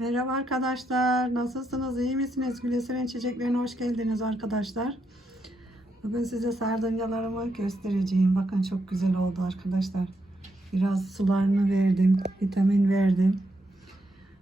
Merhaba arkadaşlar. Nasılsınız? İyi misiniz? Güleser'in çiçeklerine hoş geldiniz arkadaşlar. Bugün size sardunyalarımı göstereceğim. Bakın çok güzel oldu arkadaşlar. Biraz sularını verdim. Vitamin verdim.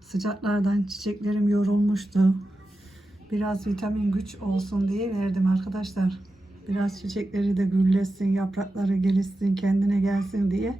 Sıcaklardan çiçeklerim yorulmuştu. Biraz vitamin güç olsun diye verdim arkadaşlar. Biraz çiçekleri de güllesin, yaprakları gelişsin, kendine gelsin diye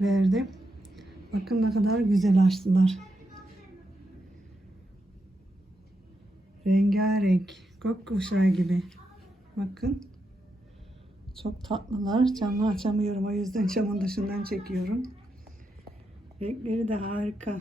verdim. Bakın ne kadar güzel açtılar. Rengarenk, gökkuşağı gibi. Bakın. Çok tatlılar. Camı açamıyorum. O yüzden camın dışından çekiyorum. Renkleri de harika.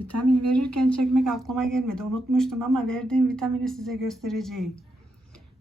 Vitamin verirken çekmek aklıma gelmedi. Unutmuştum ama verdiğim vitamini size göstereceğim.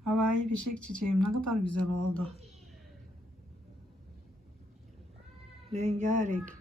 Havai fişek çiçeğim ne kadar güzel oldu. Rengarenk.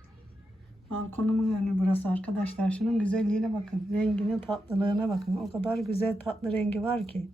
Balkonumun önü burası arkadaşlar. Şunun güzelliğine bakın. Renginin tatlılığına bakın. O kadar güzel tatlı rengi var ki.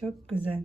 Çok güzel.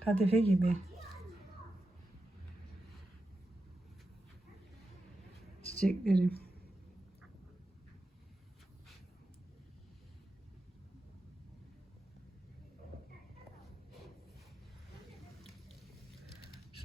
Kadife gibi. Çiçeklerim.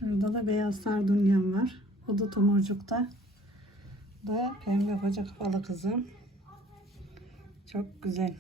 Şurada da beyaz sardunyam var. O da tomurcukta. Bu da pembe koca kafalı kızım. Çok güzel.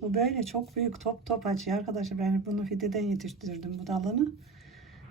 Bu böyle çok büyük top top açıyor arkadaşlar. Ben bunu fideden yetiştirdim bu dalını.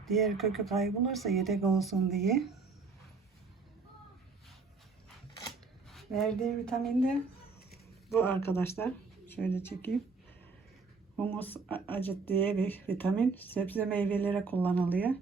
Diğer kökü kaybolursa yedek olsun diye. Verdiği vitamin de bu arkadaşlar. Şöyle çekeyim. Humus acıt diye bir vitamin. Sebze meyvelere kullanılıyor.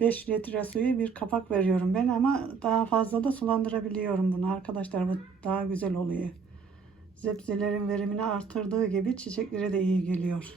5 litre suyu bir kapak veriyorum ben ama daha fazla da sulandırabiliyorum bunu arkadaşlar. Bu daha güzel oluyor. Sebzelerin verimini artırdığı gibi çiçeklere de iyi geliyor.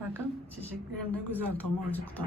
Bakın çiçeklerim de güzel tomurcukta.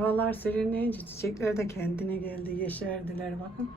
Havalar serinleyince çiçekler de kendine geldi, yeşerdiler bakın.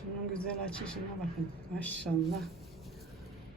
Şunun güzel açışına bakın. Maşallah.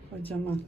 Kocaman.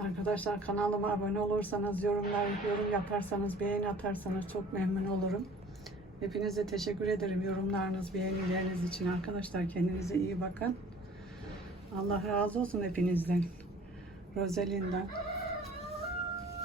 Arkadaşlar kanalıma abone olursanız, yorumlar, yorum yaparsanız, beğeni atarsanız çok memnun olurum. Hepinize teşekkür ederim yorumlarınız, beğenileriniz için arkadaşlar. Kendinize iyi bakın. Allah razı olsun hepinizden. Rosalinda.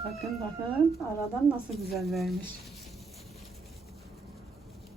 Bakın bakın aradan nasıl güzel vermiş.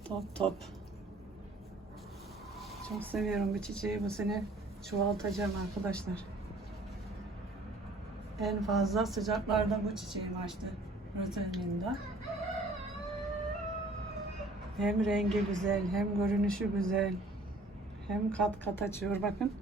Top top. Çok seviyorum bu çiçeği bu sene çoğaltacağım arkadaşlar. En fazla sıcaklarda bu çiçeğim açtı. Rosalinda. Hem rengi güzel, hem görünüşü güzel, hem kat kat açıyor. Bakın.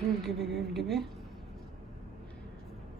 Gül gibi gül gibi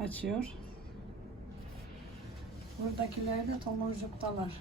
açıyor. Buradakiler de tomurcuktalar.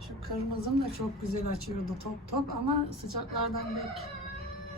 Şu kırmızım da çok güzel açıyordu top top ama sıcaklardan pek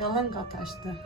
yalan kat açtı.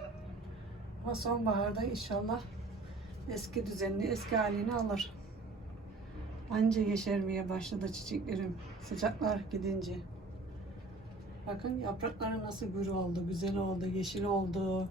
Ama sonbaharda inşallah eski düzenini, eski halini alır. Anca yeşermeye başladı çiçeklerim sıcaklar gidince. Bakın yaprakları nasıl gür oldu, güzel oldu, yeşil oldu.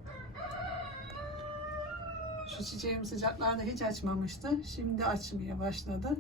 Şu çiçeğim sıcaklarda hiç açmamıştı. Şimdi açmaya başladı.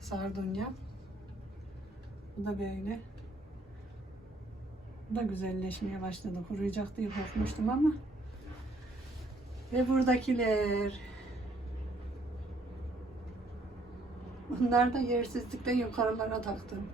Sardunya. Bu da böyle da güzelleşmeye başladı. Kuruyacak diye korkmuştum ama. Ve buradakiler. Bunlar da yersizlikten yukarılara taktım.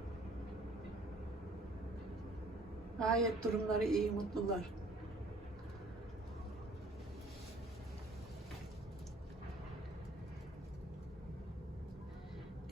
Gayet durumları iyi, mutlular.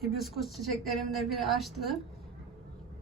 Hibiskus çiçeklerimde biri açtı.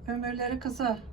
Ömürleri kısa.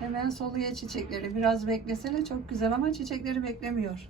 Hemen soluyor çiçekleri. Biraz beklesene çok güzel ama çiçekleri beklemiyor.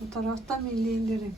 Bu tarafta milli.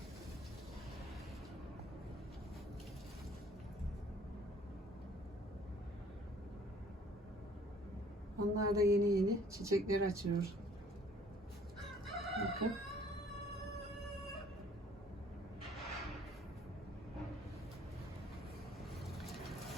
Onlar da yeni yeni çiçekler açıyor. Bakın.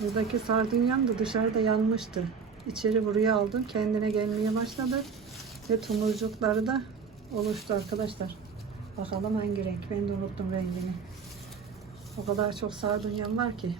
Buradaki sardunyam da dışarıda yanmıştı. İçeri buraya aldım. Kendine gelmeye başladı. Ve tomurcukları da oluştu arkadaşlar. Bakalım hangi renk. Ben de unuttum rengini. O kadar çok sardunyam var ki.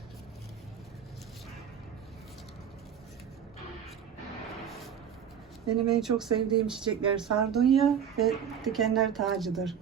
Benim en çok sevdiğim çiçekler sardunya ve dikenler tacıdır.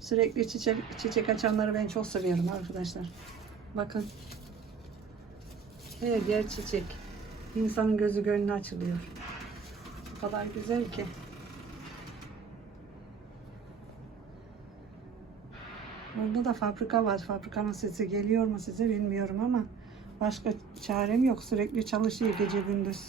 Sürekli çiçek, çiçek açanları ben çok seviyorum arkadaşlar. Bakın. Her yer çiçek. İnsanın gözü gönlü açılıyor. O kadar güzel ki. Burada da fabrika var. Fabrikanın sesi geliyor mu size bilmiyorum ama başka çarem yok. Sürekli çalışıyor gece gündüz.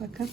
Bakın.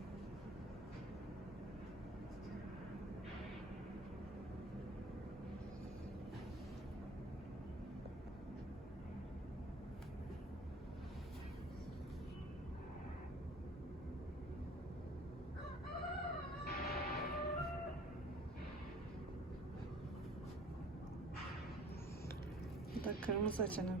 Da kırmızı açanım.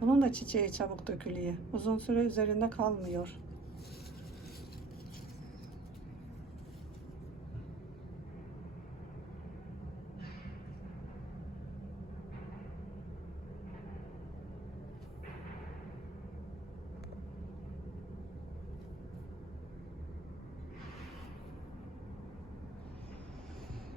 Bunun da çiçeği çabuk dökülüyor. Uzun süre üzerinde kalmıyor.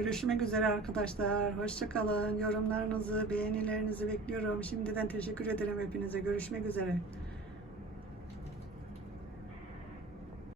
Görüşmek üzere arkadaşlar. Hoşçakalın. Yorumlarınızı, beğenilerinizi bekliyorum. Şimdiden teşekkür ederim hepinize. Görüşmek üzere.